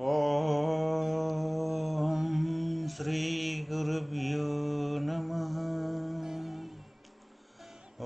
ॐ श्रीगुरुभ्यो नमः।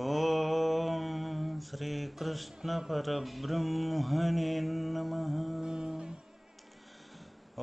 ॐ श्रीकृष्णपरब्रह्मणे नमः।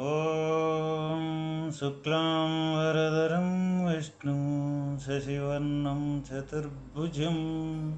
ॐ शुक्लां वरदरं विष्णुं शशिवर्णं चतुर्भुजम्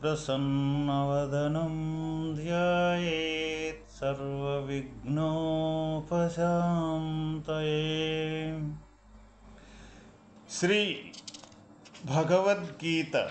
प्रसन्नवदनं ध्यायेत् సర్వవిఘ్నోపశాంతయే శ్రీ భగవద్గీత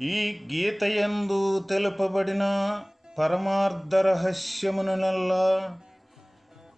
ఈ గీతయందు తెలుపబడిన పరమార్థ రహస్యమునల్లా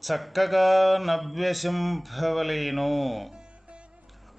చక్కగా నవ్యశంభవలేను.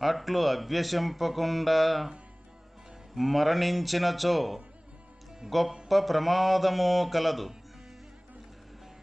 అట్లు అభ్యసింపకుండా మరణించినచో గొప్ప ప్రమాదము కలదు.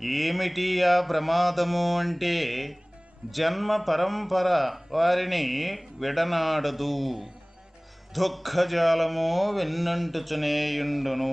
ఏమిటి ఆ ప్రమాదము అంటే జన్మ పరంపర వారిని విడనాడదు. దుఃఖజాలము వెన్నంటుచునేయుండును.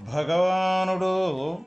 భగవానుడు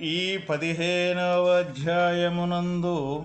ఈ పదిహేనవ అధ్యాయమునందు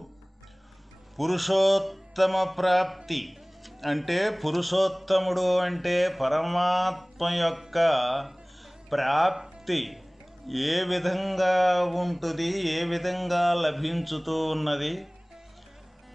ఉత్తమ ప్రాప్తి అంటే పురుషోత్తముడు అంటే పరమాత్మ యొక్క ప్రాప్తి ఏ విధంగా ఉంటుంది ఏ విధంగా లభించుతూ ఉన్నది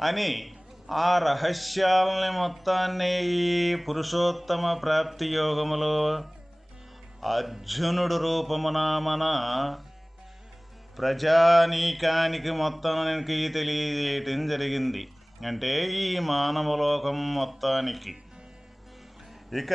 అని ఆ రహస్యాలని మొత్తాన్ని ఈ పురుషోత్తమ ప్రాప్తి యోగములో అర్జునుడు రూపమున మన ప్రజానీకానికి మొత్తానికి తెలియజేయటం జరిగింది. అంటే ఈ మానవలోకం మొత్తానికి. ఇక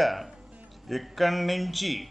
ఇక్కడి నుంచి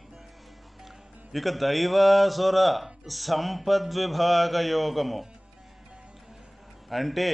ఇక దైవాసుర సంపద్విభాగ యోగము అంటే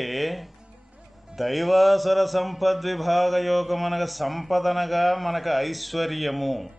దైవాసుర సంపద్విభాగ యోగం అనగా సంపదనగా మనకు ఐశ్వర్యము.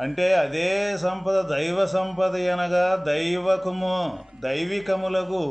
అంటే అదే సంపద దైవ సంపద అనగా దైవకము దైవికములకు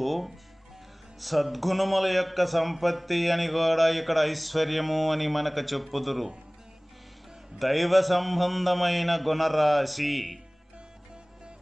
సద్గుణముల యొక్క సంపత్తి అని కూడా ఇక్కడ ఐశ్వర్యము అని మనకు చెప్పుదురు. దైవ సంబంధమైన గుణరాశి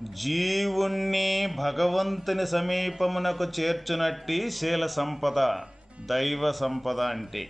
జీవుణ్ణి భగవంతుని సమీపమునకు చేర్చునట్టి శీల సంపద దైవ సంపద అంటే.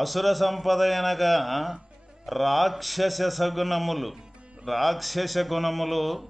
అసుర సంపద అనగా రాక్షస సగుణములు రాక్షస గుణములు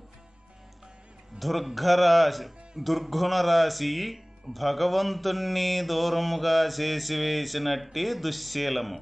దుర్గరాశి దుర్గుణరాశి భగవంతుణ్ణి దూరముగా చేసివేసినట్టి దుశ్శీలము.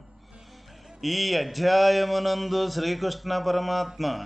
ఈ అధ్యాయమునందు శ్రీకృష్ణ పరమాత్మ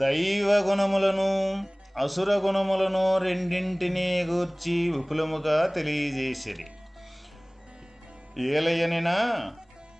దైవ గుణములను అసుర గుణములను రెండింటినీ గూర్చి విపులముగా తెలియజేసిరి. ఏలయనినా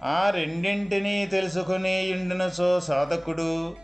ఆ రెండింటినీ తెలుసుకుని ఇండినచో సాధకుడు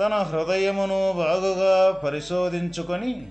తన హృదయమును బాగుగా పరిశోధించుకొని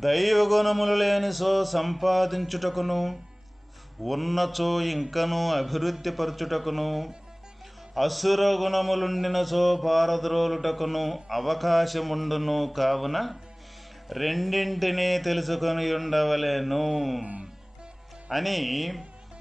దైవగుణములు లేనిసో సంపాదించుటకును ఉన్నచో ఇంకను అభివృద్ధి పరచుటకును అసుర గుణములుండినచో పారద్రోలుటకును అవకాశముండును కావున రెండింటినీ తెలుసుకొని ఉండవలేను అని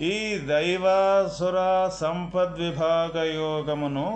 ఈ దైవాసుర సంపద్విభాగ యోగమును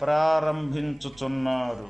ప్రారంభించుచున్నారు.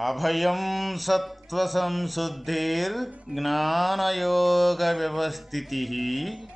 అభయం సత్ त्वसंशुद्धिर्ज्ञानयोगव्यवस्थितिः।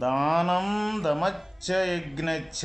दानं दमच्च यज्ञच्च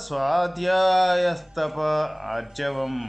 स्वाध्यायस्तप आर्जवम्।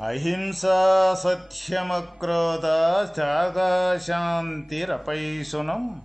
अहिंसासत्यमक्रोधस्याकाशान्तिरपैशुनं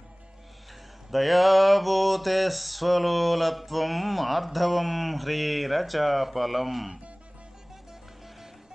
दयाभूते स्वलोलत्वमार्धवं आर्धवं ह्रीरचापलम्।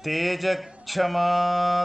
తేజక్షమా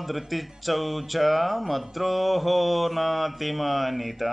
ధృతిచౌచ మద్రోహో నాతిమానిత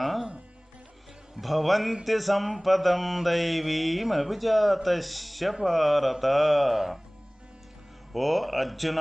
భవంతి సంపదం దైవీమభిజాతస్య భారత ఓ అర్జున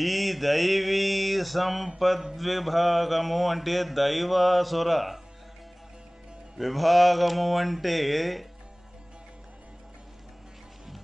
ఈ దైవీ సంపద్విభాగము అంటే దైవాసుర విభాగము అంటే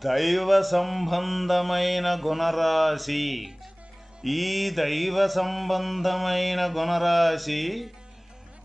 దైవ సంబంధమైన గుణరాశి. ఈ దైవ సంబంధమైన గుణరాశి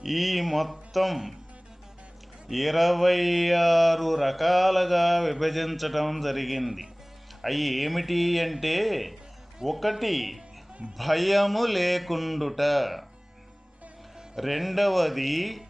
ఈ మొత్తం ఇరవై ఆరు రకాలుగా విభజించటం జరిగింది. అవి ఏమిటి అంటే ఒకటి భయము లేకుండుట. రెండవది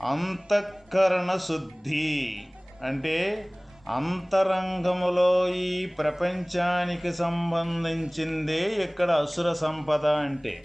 అంతఃకరణ శుద్ధి. అంటే అంతరంగములో ఈ ప్రపంచానికి సంబంధించిందే ఇక్కడ అసుర సంపద అంటే.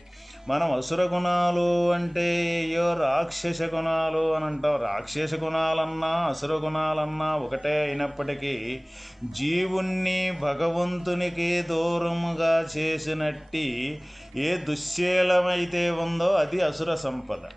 మనం అసుర గుణాలు అంటే అయ్యో రాక్షస గుణాలు అని అంటాం. రాక్షస గుణాలన్నా అసుర గుణాలన్నా ఒకటే అయినప్పటికీ జీవుణ్ణి భగవంతునికి దూరముగా చేసినట్టి ఏ దుశ్శీలమైతే ఉందో అది అసుర సంపద.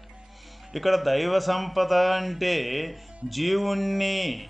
ఇక్కడ దైవ సంపద అంటే జీవుణ్ణి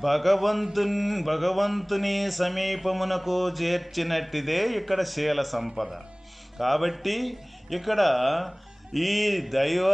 భగవంతుని భగవంతుని సమీపమునకు చేర్చినట్టిదే ఇక్కడ శీల సంపద. కాబట్టి ఇక్కడ ఈ దైవ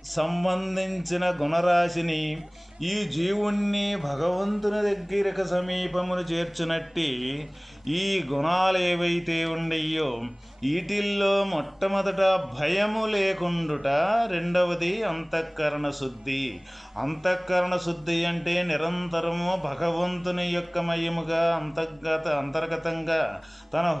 సంబంధించిన గుణరాశిని ఈ జీవుణ్ణి భగవంతుని దగ్గరకు సమీపమును చేర్చునట్టి ఈ గుణాలు ఏవైతే ఉండయో వీటిల్లో మొట్టమొదట భయము లేకుండుట రెండవది అంతఃకరణ శుద్ధి. అంతఃకరణ శుద్ధి అంటే నిరంతరము భగవంతుని యొక్క మయముగా అంతర్గత అంతర్గతంగా తన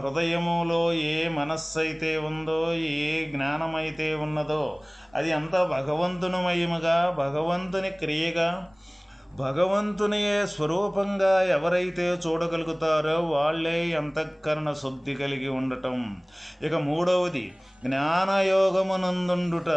హృదయములో ఏ మనస్సైతే ఉందో ఏ జ్ఞానమైతే ఉన్నదో అది అంతా భగవంతునిమయముగా భగవంతుని క్రియగా భగవంతుని స్వరూపంగా ఎవరైతే చూడగలుగుతారో వాళ్ళే అంతఃకరణ శుద్ధి కలిగి ఉండటం. ఇక మూడవది జ్ఞానయోగమునందుండుట.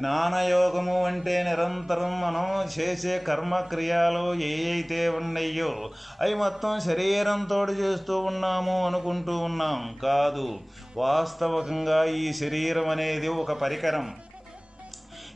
జ్ఞానయోగము అంటే నిరంతరం మనం చేసే కర్మక్రియాలు ఏ అయితే ఉన్నాయో అవి మొత్తం శరీరంతో చేస్తూ ఉన్నాము అనుకుంటూ ఉన్నాం. కాదు వాస్తవకంగా ఈ శరీరం అనేది ఒక పరికరం.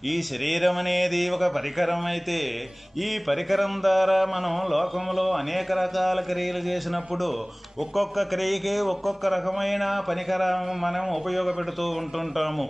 ఈ శరీరం అనేది ఒక పరికరం అయితే ఈ పరికరం ద్వారా మనం లోకంలో అనేక రకాల క్రియలు చేసినప్పుడు ఒక్కొక్క క్రియకి ఒక్కొక్క రకమైన పనికరం మనం ఉపయోగపెడుతూ ఉంటుంటాము.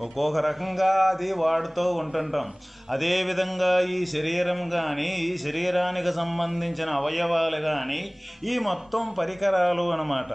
ఒక్కొక్క రకంగా అది వాడుతూ ఉంటుంటాం. అదేవిధంగా ఈ శరీరం కానీ ఈ శరీరానికి సంబంధించిన అవయవాలు కానీ ఈ మొత్తం పరికరాలు అనమాట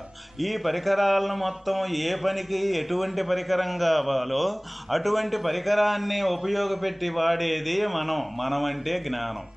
ఈ పరికరాలను మొత్తం ఏ పనికి ఎటువంటి పరికరం కావాలో అటువంటి పరికరాన్ని ఉపయోగపెట్టి వాడేది మనం. మనం అంటే జ్ఞానం.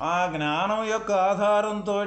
ఆ జ్ఞానం యొక్క ఆధారంతో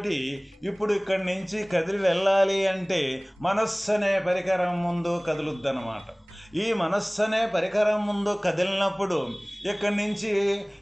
ఇప్పుడు ఇక్కడి నుంచి కదిలి వెళ్ళాలి అంటే మనస్సు అనే పరికరం ముందు కదులుద్దనమాట ఈ మనస్సు అనే పరికరం ముందు కదిలినప్పుడు ఇక్కడి నుంచి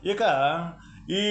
ఇక ఈ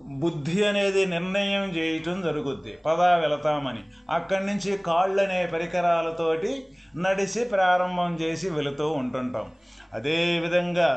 బుద్ధి అనేది నిర్ణయం చేయటం జరుగుద్ది. పదా వెళతామని. అక్కడి నుంచి కాళ్ళు అనే పరికరాలతోటి నడిచి ప్రారంభం చేసి వెళుతూ ఉంటుంటాం. అదేవిధంగా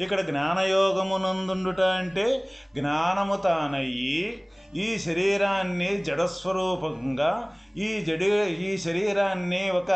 ఇక్కడ జ్ఞానయోగమునందుండుట అంటే జ్ఞానము తానయ్యి ఈ శరీరాన్ని జడస్వరూపంగా ఈ జడి ఈ శరీరాన్ని ఒక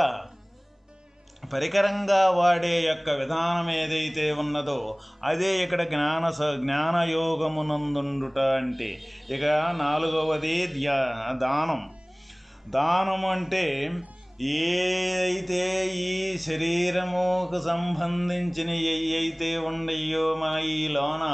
పరికరంగా వాడే యొక్క విధానం ఏదైతే ఉన్నదో అదే ఇక్కడ జ్ఞాన స జ్ఞానయోగమునందుండుట అంటే ఇక నాలుగవది దానం. దానం అంటే ఏదైతే ఈ శరీరముకు సంబంధించిన ఏవైతే ఉన్నాయో మన ఈ లోన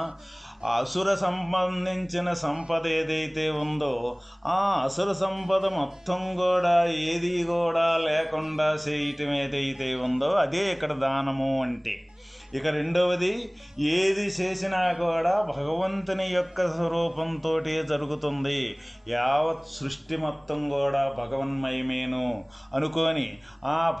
అసుర సంబంధించిన సంపద ఏదైతే ఉందో ఆ అసుర సంపద మొత్తం కూడా ఏది కూడా లేకుండా చేయటం ఏదైతే ఉందో అదే ఇక్కడ దానము అంటే. ఇక రెండవది ఏది చేసినా కూడా భగవంతుని యొక్క స్వరూపంతో జరుగుతుంది. యావత్ సృష్టి మొత్తం కూడా భగవన్మయమేను. అనుకొని ఆ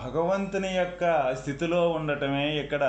భగవంతుని యొక్క స్థితిలో ఉండటమే ఇక్కడ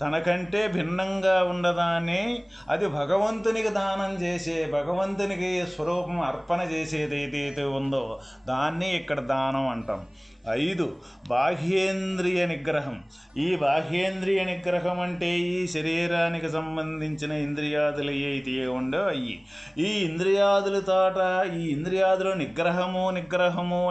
తనకంటే భిన్నంగా ఉండదాన్ని అది భగవంతునికి దానం చేసే భగవంతునికి స్వరూపం అర్పణ చేసేది ఏదైతే ఉందో దాన్ని ఇక్కడ దానం అంటాం. ఐదు. బాహ్యేంద్రియ నిగ్రహం. ఈ బాహ్యేంద్రియ నిగ్రహం అంటే ఈ శరీరానికి సంబంధించిన ఇంద్రియాదులు ఏ ఉండో అయ్యి ఈ ఇంద్రియాదుల తాట ఈ ఇంద్రియాదుల నిగ్రహము నిగ్రహము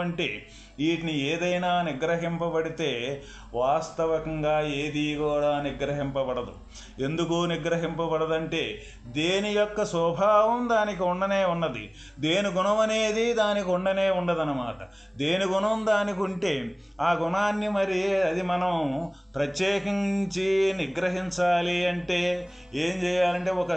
అంటే వీటిని ఏదైనా నిగ్రహింపబడితే వాస్తవకంగా ఏది కూడా నిగ్రహింపబడదు. ఎందుకు నిగ్రహింపబడదంటే దేని యొక్క స్వభావం దానికి ఉండనే ఉన్నది. దేని గుణం అనేది దానికి ఉండనే ఉండదన్నమాట. దేని గుణం దానికి ఉంటే ఆ గుణాన్ని మరి అది మనం ప్రత్యేకించి నిగ్రహించాలి అంటే ఏం చేయాలంటే ఒక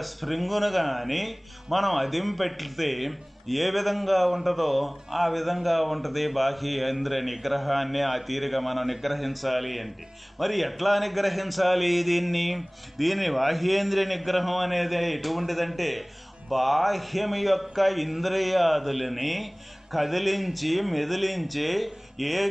స్ప్రింగును కానీ మనం అదింపెట్టితే ఏ విధంగా ఉంటుందో ఆ విధంగా ఉంటుంది బాహ్యేంద్రియ నిగ్రహాన్ని ఆ తీరుగా మనం నిగ్రహించాలి అంటే. మరి ఎట్లా నిగ్రహించాలి దీన్ని? దీన్ని బాహ్యేంద్రియ నిగ్రహం అనేది ఎటువంటిదంటే బాహ్యం యొక్క ఇంద్రియాదులని కదిలించి మెదిలించి ఏ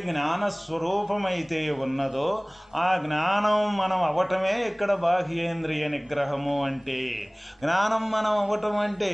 జ్ఞానస్వరూపమైతే ఉన్నదో ఆ జ్ఞానం మనం అవటమే ఇక్కడ బాహ్యేంద్రియ నిగ్రహము అంటే. జ్ఞానం మనం అవ్వటం అంటే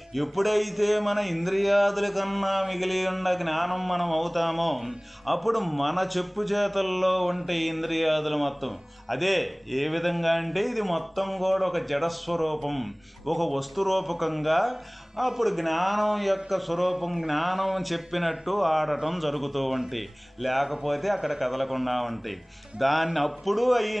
ఎప్పుడైతే మన ఇంద్రియాదుల కన్నా మిగిలి ఉన్న జ్ఞానం మనం అవుతామో అప్పుడు మన చెప్పు చేతల్లో ఉంటే ఇంద్రియాదులు మొత్తం. అదే ఏ విధంగా అంటే ఇది మొత్తం కూడా ఒక జడస్వరూపం ఒక వస్తురూపకంగా అప్పుడు జ్ఞానం యొక్క స్వరూపం జ్ఞానం చెప్పినట్టు ఆడటం జరుగుతూ ఉంటాయి లేకపోతే అక్కడ కదలకుండా ఉంటాయి దాన్ని అప్పుడు అవి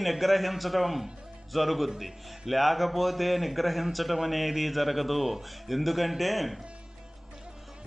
నిగ్రహించటం జరుగుద్ది. లేకపోతే నిగ్రహించటం అనేది జరగదు. ఎందుకంటే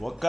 ఒక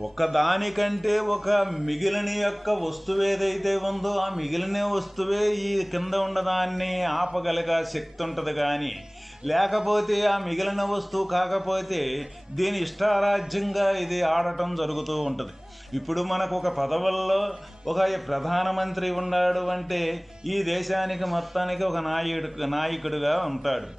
ఒకదానికంటే ఒక మిగిలిన యొక్క వస్తువు ఏదైతే ఉందో ఆ మిగిలిన వస్తువే ఈ కింద ఉన్నదాన్ని ఆపగలిగా శక్తి ఉంటుంది కానీ లేకపోతే ఆ మిగిలిన వస్తువు కాకపోతే దీని ఇష్టారాజ్యంగా ఇది ఆడటం జరుగుతూ ఉంటుంది. ఇప్పుడు మనకు ఒక పదవుల్లో ఒక ప్రధానమంత్రి ఉన్నాడు అంటే ఈ దేశానికి మొత్తానికి ఒక నాయకుడు నాయకుడిగా ఉంటాడు.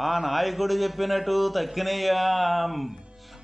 ఆ నాయకుడు చెప్పినట్టు తక్కినయ్య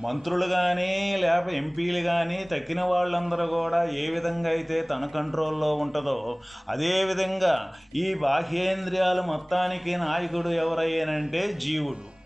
మంత్రులు కానీ లేక ఎంపీలు కానీ తక్కిన వాళ్ళందరూ కూడా ఏ విధంగా అయితే తన కంట్రోల్లో ఉంటుందో అదేవిధంగా ఈ బాహ్యేంద్రియాలు మొత్తానికి నాయకుడు ఎవరయ్యానంటే జీవుడు.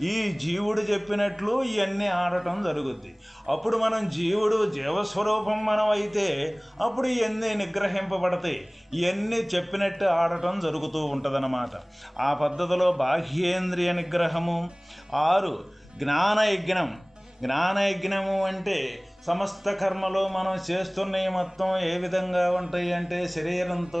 ఈ జీవుడు చెప్పినట్లు ఇవన్నీ ఆడటం జరుగుద్ది. అప్పుడు మనం జీవుడు జీవస్వరూపం మనం అయితే అప్పుడు ఇవన్నీ నిగ్రహింపబడతాయి. ఇవన్నీ చెప్పినట్టు ఆడటం జరుగుతూ ఉంటుందన్నమాట. ఆ పద్ధతిలో బాహ్యేంద్రియ నిగ్రహము. ఆరు జ్ఞాన యజ్ఞం జ్ఞానయజ్ఞము అంటే సమస్త కర్మలో మనం చేస్తున్నవి మొత్తం ఏ విధంగా ఉంటాయి అంటే శరీరంతో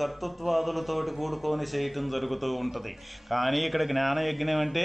కర్తృత్వాదులతోటి కూడుకొని చేయటం జరుగుతూ ఉంటుంది. కానీ ఇక్కడ జ్ఞానయజ్ఞం అంటే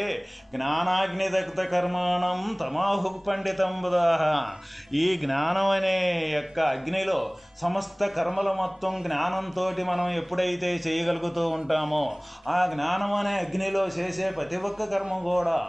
జ్ఞానాగ్ని దగ్ధ కర్మాణం తమాహు పండితం బుధాహ. ఈ జ్ఞానం అనే యొక్క అగ్నిలో సమస్త కర్మల మొత్తం జ్ఞానంతో మనం ఎప్పుడైతే చేయగలుగుతూ ఉంటామో ఆ జ్ఞానం అనే అగ్నిలో చేసే ప్రతి ఒక్క కర్మ కూడా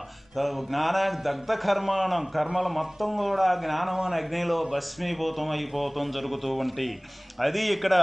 జ్ఞాన దగ్ధ కర్మాణం కర్మల మొత్తం కూడా జ్ఞానం అనే అగ్నిలో భస్మీభూతం అయిపోవటం జరుగుతూ ఉంటాయి అది ఇక్కడ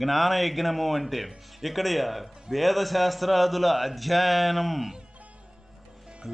జ్ఞాన యజ్ఞము అంటే. ఇక్కడ వేదశాస్త్రాదుల అధ్యయనం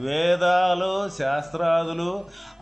వేదాలు శాస్త్రాదులు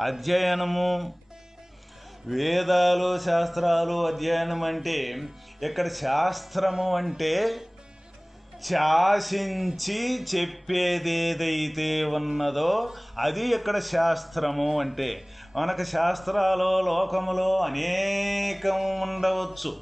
అధ్యయనము. వేదాలు శాస్త్రాలు అధ్యయనం అంటే ఇక్కడ శాస్త్రము అంటే శాసించి చెప్పేదేదైతే ఉన్నదో అది ఇక్కడ శాస్త్రము అంటే. మనకు శాస్త్రాలు లోకములో అనేకం ఉండవచ్చు.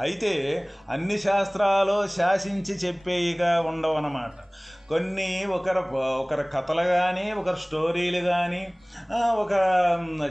అయితే అన్ని శాస్త్రాలు శాసించి చెప్పేయిగా ఉండవన్నమాట కొన్ని ఒకరు ఒకరి కథలు కానీ ఒకరి స్టోరీలు కానీ ఒక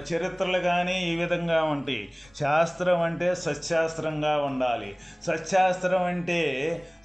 చరిత్రలు కానీ ఈ విధంగా ఉంటాయి శాస్త్రం అంటే సత్శాస్త్రంగా ఉండాలి. సత్శాస్త్రం అంటే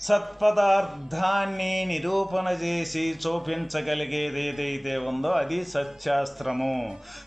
సత్పదార్థాన్ని నిరూపణ చేసి చూపించగలిగేది ఏదైతే ఉందో అది సత్శాస్త్రము.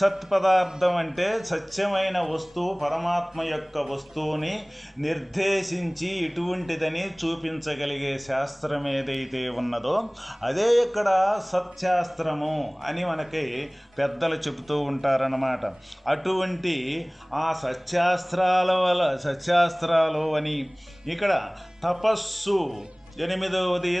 సత్పదార్థం అంటే సత్యమైన వస్తువు పరమాత్మ యొక్క వస్తువుని నిర్దేశించి ఇటువంటిదని చూపించగలిగే శాస్త్రం ఏదైతే ఉన్నదో అదే ఇక్కడ సత్శాస్త్రము అని మనకి పెద్దలు చెబుతూ ఉంటారన్నమాట. అటువంటి ఆ సత్యాస్త్రాల వల్ల సత్యాస్త్రాలు అని ఇక్కడ తపస్సు ఎనిమిదవది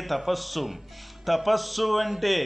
తపస్సు. తపస్సు అంటే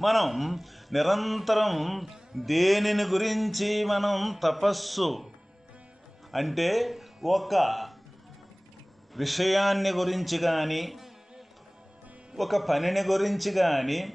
మనం నిరంతరం దేనిని గురించి మనం తపస్సు అంటే ఒక విషయాన్ని గురించి కానీ ఒక పనిని గురించి కానీ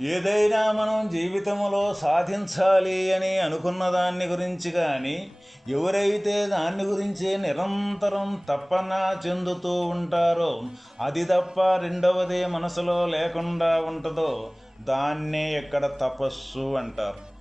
ఏదైనా మనం జీవితంలో సాధించాలి అని అనుకున్న దాన్ని గురించి కానీ ఎవరైతే దాన్ని గురించి నిరంతరం తప్పన చెందుతూ ఉంటారో అది తప్ప రెండవది మనసులో లేకుండా ఉంటుందో దాన్నే ఇక్కడ తపస్సు అంటారు.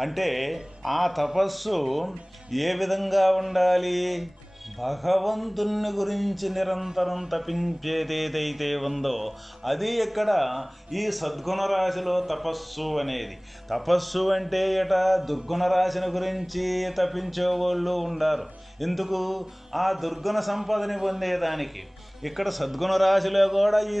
అంటే ఆ తపస్సు ఏ విధంగా ఉండాలి? భగవంతుని గురించి నిరంతరం తపించేదేదైతే ఉందో అది ఇక్కడ ఈ సద్గుణ రాశిలో తపస్సు అనేది. తపస్సు అంటే ఎట దుర్గుణ రాశిని గురించి తపించేవాళ్ళు ఉండారు. ఎందుకు? ఆ దుర్గుణ సంపదని పొందేదానికి. ఇక్కడ సద్గుణ రాశిలో కూడా ఈ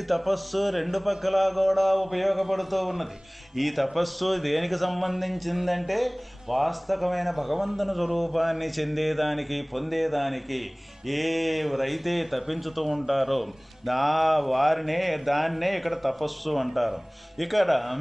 తపస్సు రెండు పక్కల కూడా ఉపయోగపడుతూ ఉన్నది. ఈ తపస్సు దేనికి సంబంధించిందంటే వాస్తవమైన భగవంతుని స్వరూపాన్ని చెందేదానికి పొందేదానికి ఏవరైతే తపించుతూ ఉంటారో దా వారినే దాన్నే ఇక్కడ తపస్సు అంటారు. ఇక్కడ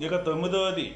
ఇక తొమ్మిదోది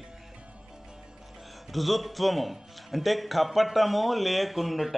రుజుత్వము అంటే కపటము లేకుండుట.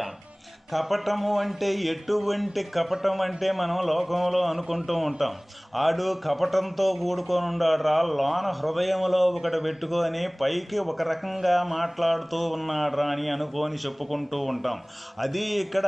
కపటము అంటే ఎటువంటి కపటం అంటే మనం లోకంలో అనుకుంటూ ఉంటాం. ఆడు కపటంతో కూడుకొని ఉన్నాడురా లోన హృదయంలో ఒకటి పెట్టుకొని పైకి ఒక రకంగా మాట్లాడుతూ ఉన్నాడురా అని అనుకొని చెప్పుకుంటూ ఉంటాం. అది ఇక్కడ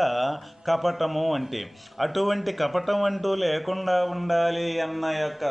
కపటము అంటే. అటువంటి కపటం అంటూ లేకుండా ఉండాలి అన్న యొక్క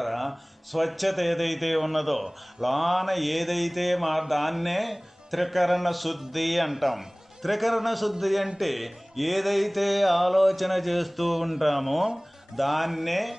స్వచ్ఛత ఏదైతే ఉన్నదో లోన ఏదైతే మా దాన్నే త్రికరణ శుద్ధి అంటాం. త్రికరణ శుద్ధి అంటే ఏదైతే ఆలోచన చేస్తూ ఉంటామో దాన్నే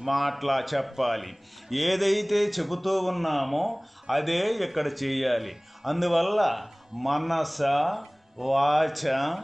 మాట్లా చెప్పాలి. ఏదైతే చెబుతూ ఉన్నామో అదే ఇక్కడ చేయాలి. అందువల్ల మనస వాచ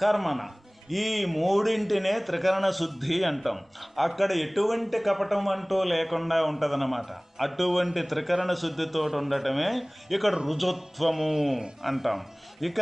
కర్మణ ఈ మూడింటినే త్రికరణ శుద్ధి అంటాం. అక్కడ ఎటువంటి కపటం అంటూ లేకుండా ఉంటుందన్నమాట. అటువంటి త్రికరణ శుద్ధితో ఉండటమే ఇక్కడ రుజుత్వము అంటాం. ఇక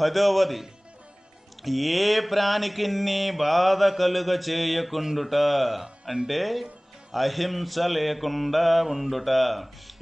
పదవది ఏ ప్రాణికిన్ని బాధ కలుగ చేయకుండుట అంటే అహింస లేకుండా ఉండుట.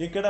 ఇక్కడ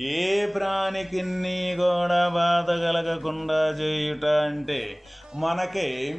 ఏ ప్రాణికిన్ని కూడా బాధ కలగకుండా చేయుట అంటే మనకి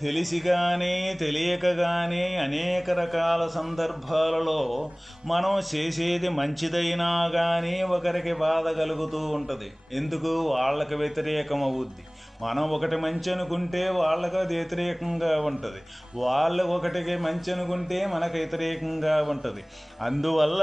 తెలిసి కానీ తెలియక కానీ అనేక రకాల సందర్భాలలో మనం చేసేది మంచిదైనా కానీ ఒకరికి బాధ కలుగుతూ ఉంటుంది. ఎందుకు? వాళ్ళకి వ్యతిరేకం అవుద్ది మనం ఒకటి మంచి అనుకుంటే వాళ్ళకి అది వ్యతిరేకంగా ఉంటుంది. వాళ్ళు ఒకటికి మంచి అనుకుంటే మనకు వ్యతిరేకంగా ఉంటుంది. అందువల్ల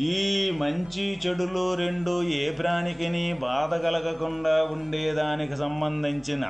ఈ మంచి చెడులు రెండు ఏ ప్రాణికిని బాధ కలగకుండా ఉండేదానికి సంబంధించిన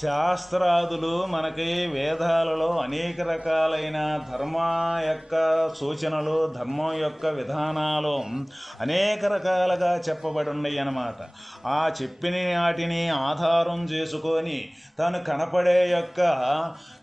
శాస్త్రాదులు మనకి వేదాలలో అనేక రకాలైన ధర్మ యొక్క సూచనలు ధర్మం యొక్క విధానాలు అనేక రకాలుగా చెప్పబడి ఉన్నాయి అన్నమాట. ఆ చెప్పిన వాటిని ఆధారం చేసుకొని తను కనపడే యొక్క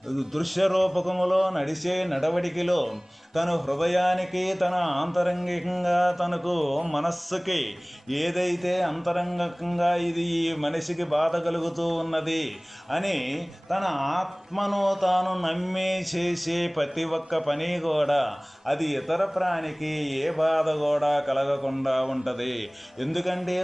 దృశ్య రూపకములో నడిచే నడవడికిలో తను హృదయానికి తన ఆంతరంగికంగా తనకు మనస్సుకి ఏదైతే అంతరంగకంగా ఇది ఈ మనిషికి బాధ కలుగుతూ ఉన్నది అని తన ఆత్మను తాను నమ్మి చేసే ప్రతి ఒక్క పని కూడా అది ఇతర ప్రాణికి ఏ బాధ కూడా కలగకుండా ఉంటుంది. ఎందుకంటే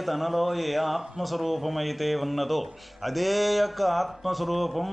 తనలో ఏ ఆత్మస్వరూపమైతే ఉన్నదో అదే యొక్క ఆత్మస్వరూపం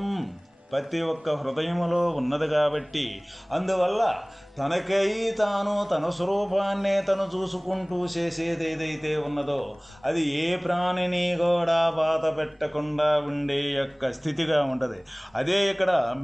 ప్రతి ఒక్క హృదయములో ఉన్నది కాబట్టి అందువల్ల తనకై తాను తన స్వరూపాన్నే తను చూసుకుంటూ చేసేది ఏదైతే ఉన్నదో అది ఏ ప్రాణిని కూడా బాధ పెట్టకుండా ఉండే యొక్క స్థితిగా ఉంటుంది. అదే ఇక్కడ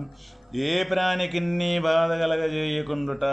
ఏ ప్రాణికిన్ని బాధ కలగజేయకుండుట.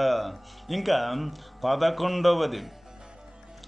ఇంకా పదకొండవది.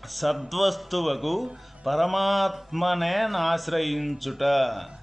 సద్వస్తువుకు పరమాత్మనే ఆశ్రయించుట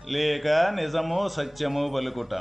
లేక నిజము సత్యము పలుకుట.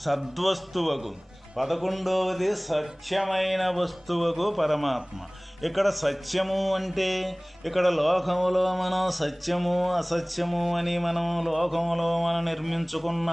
సద్వస్తువుకు పదకొండవది సత్యమైన వస్తువుకు పరమాత్మ. ఇక్కడ సత్యము అంటే ఇక్కడ లోకములో మనం సత్యము అసత్యము అని మనం లోకములో మనం నిర్మించుకున్న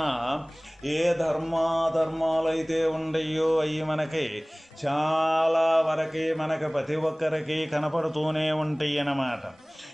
ఏ ధర్మాధర్మాలైతే అయితే ఉండయో అవి మనకి చాలా వరకి మనకి ప్రతి ఒక్కరికి కనపడుతూనే ఉంటాయి అన్నమాట.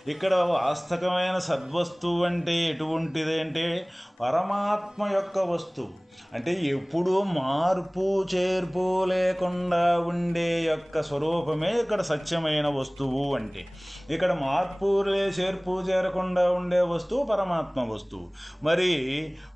ఇక్కడ వాస్తవమైన సద్వస్తువు అంటే ఎటువంటిది అంటే పరమాత్మ యొక్క వస్తువు. అంటే ఎప్పుడూ మార్పు చేర్పు లేకుండా ఉండే యొక్క స్వరూపమే ఇక్కడ సత్యమైన వస్తువు అంటే. ఇక్కడ మార్పు చేర్పు చేరకుండా ఉండే వస్తువు పరమాత్మ వస్తువు. మరి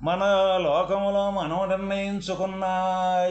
మన లోకంలో మనం నిర్ణయించుకున్న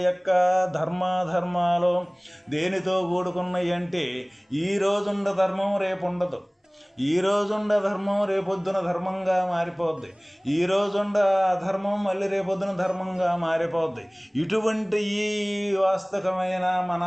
యొక్క ధర్మాధర్మాలు దేనితో కూడుకున్నాయి అంటే ఈ రోజుండ ధర్మం రేపు ఉండదు ఈ రోజుండ ధర్మం రేపొద్దున ధర్మంగా మారిపోద్ది. ఈ రోజుండ అధర్మం మళ్ళీ రేపొద్దున ధర్మంగా మారిపోద్ది. ఇటువంటి ఈ వాస్తవమైన మన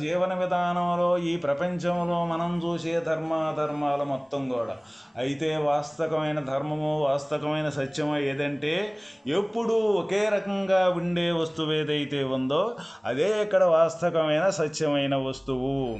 జీవన విధానంలో ఈ ప్రపంచంలో మనం చూసే ధర్మాధర్మాలు మొత్తం కూడా. అయితే వాస్తవమైన ధర్మము వాస్తవమైన సత్యము ఏదంటే ఎప్పుడూ ఒకే రకంగా ఉండే వస్తువు ఏదైతే ఉందో అదే ఇక్కడ వాస్తవమైన సత్యమైన వస్తువు.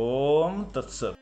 ఓం తత్సత్.